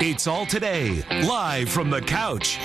It's all today, live from the couch.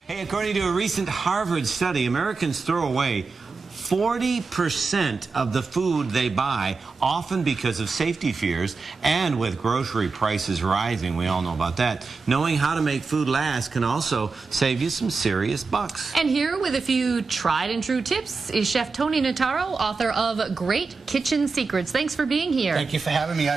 Hey, according to a recent Harvard study, Americans throw away 40% of the food they buy, often because of safety fears. And with grocery prices rising, we all know about that, knowing how to make food last can also save you some serious bucks. And here with a few tried and true tips is Chef Tony Notaro, author of Great Kitchen Secrets. Thanks for being here. Thank you for having me. I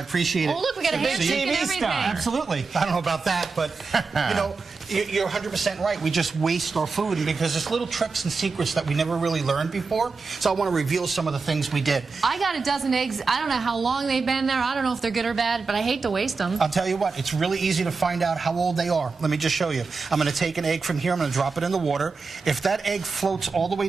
appreciate it. Oh, look, we got a handshake and everything. Absolutely. I don't know about that, but, you know, you're 100% right. We just waste our food because there's little tricks and secrets that we never really learned before. So I want to reveal some of the things we did. I got a dozen eggs. I don't know how long they've been there. I don't know if they're good or bad, but I hate to waste them. I'll tell you what, it's really easy to find out how old they are. Let me just show you. I'm going to take an egg from here. I'm going to drop it in the water. If that egg floats all the way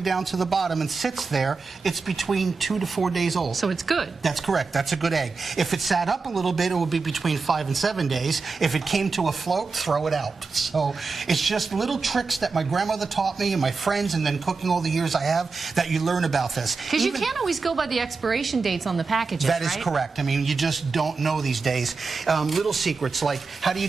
down to the bottom and sits there, it's between two to four days old. So it's good. That's correct. That's a good egg. If it sat up a little bit, it would be between five and seven days. If it came to a float, throw it out. So it's just little tricks that my grandmother taught me and my friends and then cooking all the years I have that you learn about this. Because you can't always go by the expiration dates on the packages, That is right? correct. I mean, you just don't know these days. Um, little secrets like how do you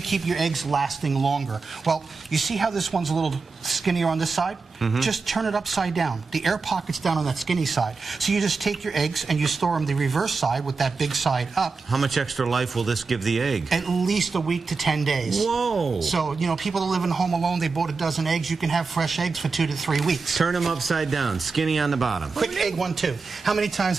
keep your eggs lasting longer? Well, you see how this one's a little skinnier on this side? Mm -hmm. Just turn it upside down. The air pocket's down on that skinny side. So you just take your eggs and you store them the reverse side with that big side up. How much extra life will this give the egg? At least a week to 10 days. Whoa. So, you know, people that live in home alone, they bought a dozen eggs. You can have fresh eggs for two to three weeks. Turn them upside down, skinny on the bottom. Quick egg one, too. How many times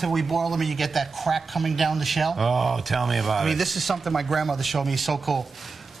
have we boiled them and you get that crack coming down the shell? Oh, tell me about it. I mean, it. this is something my grandmother showed me. so cool.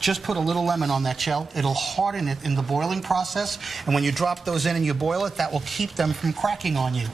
Just put a little lemon on that shell. It'll harden it in the boiling process. And when you drop those in and you boil it, that will keep them from cracking on you.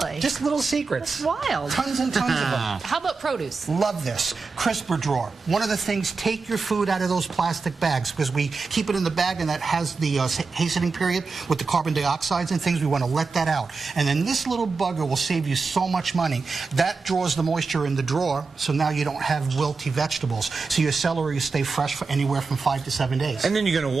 Really? Just little secrets. That's wild. Tons and tons of them. How about produce? Love this. Crisper drawer. One of the things, take your food out of those plastic bags because we keep it in the bag and that has the uh, hastening period with the carbon dioxides and things. We want to let that out. And then this little bugger will save you so much money. That draws the moisture in the drawer, so now you don't have wilty vegetables. So your celery will stay fresh for anywhere from five to seven days. And then you're going to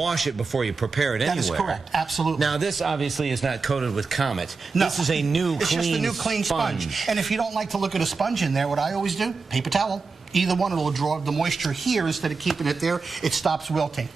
wash it before you prepare it that anyway. That is correct. Absolutely. Now, this obviously is not coated with Comet. No. This is a new it's clean just a new clean sponge. sponge. And if you don't like to look at a sponge in there, what I always do, paper towel. Either one it'll draw the moisture here instead of keeping it there. It stops wilting.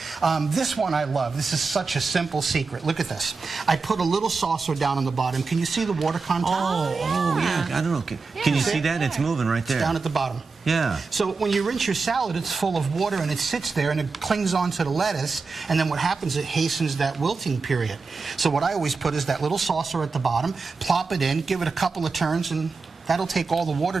Um, this one I love. This is such a simple secret. Look at this. I put a little saucer down on the bottom. Can you see the water content? Oh, oh yeah. I don't know. Can, yeah. can you see that? It's moving right there. It's down at the bottom. Yeah. So when you rinse your salad, it's full of water and it sits there and it clings onto the lettuce. And then what happens, it hastens that wilting period. So what I always put is that little saucer at the bottom, plop it in, give it a couple of turns, and That'll take all the water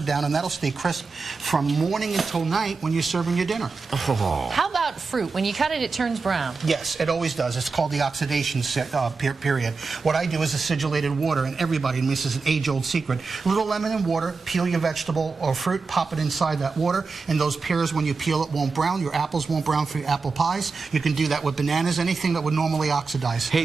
down, and that'll stay crisp from morning until night when you're serving your dinner. Oh. How about fruit? When you cut it, it turns brown. Yes, it always does. It's called the oxidation uh, period. What I do is acidulated water, and everybody, and this is an age-old secret, little lemon and water, peel your vegetable or fruit, pop it inside that water, and those pears, when you peel it, won't brown. Your apples won't brown for your apple pies. You can do that with bananas, anything that would normally oxidize. Hey,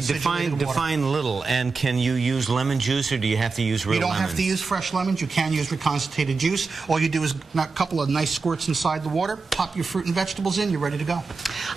define, define little, and can you use lemon juice, or do you have to use real You don't lemons? have to use fresh lemons. You can use reconcentrated juice. All you do is a couple of nice squirts inside the water, pop your fruit and vegetables in, you're ready to go.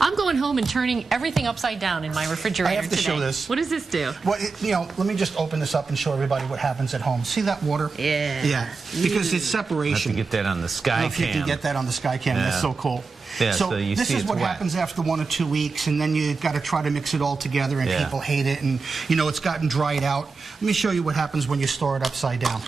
I'm going home and turning everything upside down in my refrigerator I have to today. show this. What does this do? Well, it, you know, let me just open this up and show everybody what happens at home. See that water? Yeah. Yeah, because it's separation. have to get that on the sky if you can get that on the sky cam, yeah. that's so cool. Yeah, so, so this is what wet. happens after one or two weeks, and then you've got to try to mix it all together, and yeah. people hate it, and you know it's gotten dried out. Let me show you what happens when you store it upside down.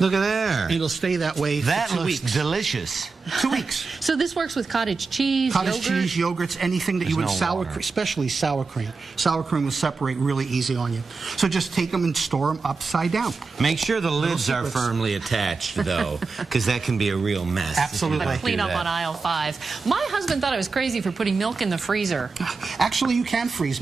Look at there. It'll stay that way that for two looks weeks. delicious. Two weeks. So this works with cottage cheese, Cottage yogurt? cheese, yogurts, anything that There's you would no sour water. cream, especially sour cream. Sour cream will separate really easy on you. So just take them and store them upside down. Make sure the lids are firmly attached, though, because that can be a real mess. if you Absolutely. don't Clean up on aisle five. My husband thought I was crazy for putting milk in the freezer. Actually, you can freeze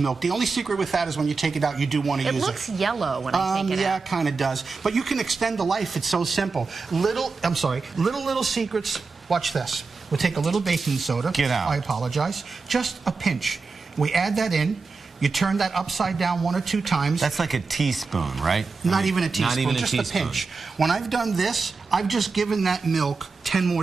milk. The only secret with that is when you take it out, you do want to use It use looks yellow when I Um, take it yeah, out. it kind of does. But you can extend the life. It's so simple. Little, I'm sorry, little, little secrets. Watch this. We'll take a little baking soda. Get out. I apologize. Just a pinch. We add that in. You turn that upside down one or two times. That's like a teaspoon, right? Not even a teaspoon, Not even just a a, pinch. When I've done this, I've just given that milk 10 more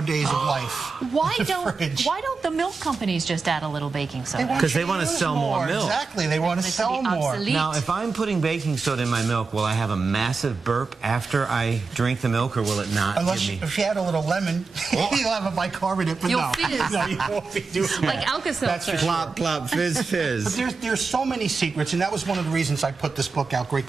days of life. Why in the don't fridge. why don't the milk companies just add a little baking soda? Because they you wanna sell more milk. Exactly. They want to sell more. obsolete. Now, if I'm putting baking soda in my milk, will I have a massive burp after I drink the milk, or will it not Unless give you, me? if you add a little lemon, you'll have a bicarbonate, but You'll no. fizz. no, you won't be doing Like that. Alka-Seltzer. That's sure. Plop, plop, fizz, But fizz. there's, there's so many secrets, and that was one of the reasons I put this book out, Great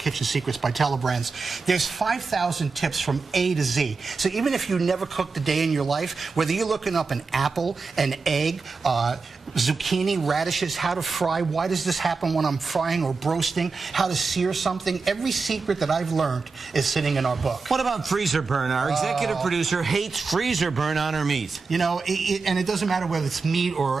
Kitchen Secrets by Telebrands. There's 5,000 tips from A to Z. So even if you never cooked a day in your life, whether you're looking up an apple, an egg, uh, zucchini, radishes, how to fry, why does this happen when I'm frying or broasting, how to sear something, every secret that I've learned is sitting in our book. What about freezer burn? Our executive producer hates freezer burn on her meat. You know, it, it, and it doesn't matter whether it's meat or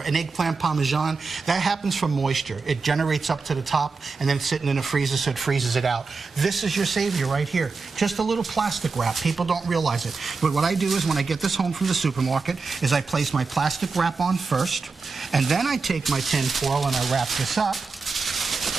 an eggplant parmesan, that happens from moisture. It generates up to the top and then it's sitting in a freezer so it freezes it out. This is your savior right here. Just a little plastic wrap. People don't realize it. But what I do is when I get this home from the supermarket is I place my plastic wrap on first and then I take my tin foil and I wrap this up.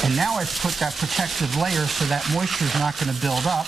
And now I've put that protective layer so that moisture is not going to build up.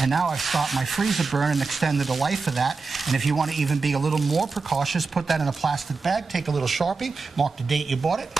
And now I've stopped my freezer burn and extended the life of that. And if you want to even be a little more precautious, put that in a plastic bag, take a little Sharpie, mark the date you bought it.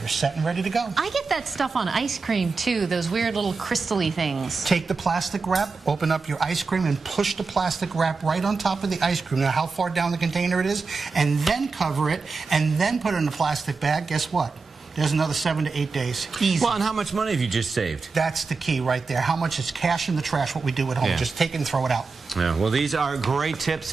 You're set and ready to go. I get that stuff on ice cream too, those weird little crystally things. Take the plastic wrap, open up your ice cream, and push the plastic wrap right on top of the ice cream. Now, how far down the container it is, and then cover it, and then put it in a plastic bag. Guess what? There's another seven to eight days. Easy. Well, and how much money have you just saved? That's the key right there. How much is cash in the trash, what we do at home. Yeah. Just take it and throw it out. Yeah, well, these are great tips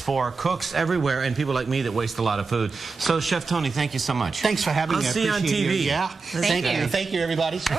for cooks everywhere and people like me that waste a lot of food. So, Chef Tony, thank you so much. Thanks for having I'll me. I see you on appreciate TV. Yeah. Thank Thank you. you. Thank you, everybody.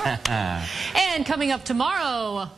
And coming up tomorrow,